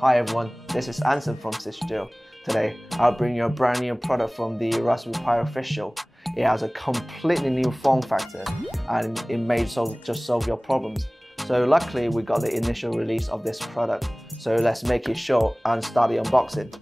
Hi everyone, this is Anson from Seeed Studio. Today, I'll bring you a brand new product from the Raspberry Pi Official. It has a completely new form factor and it may solve, just solve your problems. So luckily, we got the initial release of this product. So let's make it short and start the unboxing.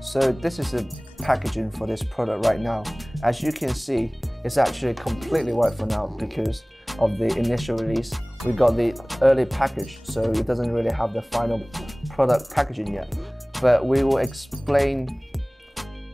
So this is the packaging for this product right now. As you can see, it's actually completely white for now because of the initial release. We got the early package, so it doesn't really have the final product packaging yet. But we will explain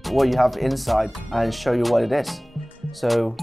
what you have inside and show you what it is. So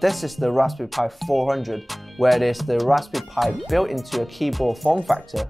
this is the Raspberry Pi 400, where it is the Raspberry Pi built into a keyboard form factor.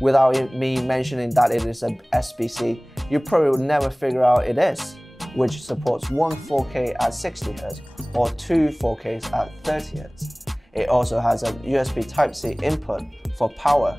Without me mentioning that it is a SBC, you probably would never figure out it is, which supports one 4K at 60Hz or two 4Ks at 30Hz. It also has a USB Type-C input for power,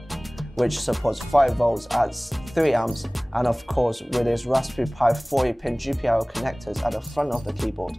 which supports 5 volts at 3 amps, and of course with its Raspberry Pi 40-pin GPIO connectors at the front of the keyboard.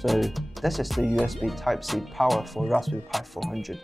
So this is the USB Type-C power for Raspberry Pi 400,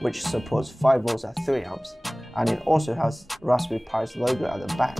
which supports 5 volts at 3 amps, and it also has Raspberry Pi's logo at the back.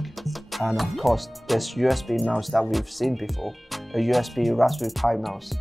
And of course, this USB mouse that we've seen before, a USB Raspberry Pi mouse.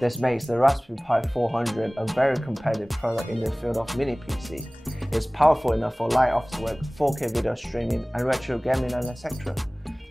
This makes the Raspberry Pi 400 a very competitive product in the field of mini PC. It's powerful enough for light office work, 4K video streaming, and retro gaming and etc.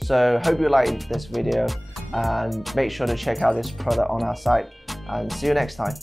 So hope you liked this video and make sure to check out this product on our site and see you next time.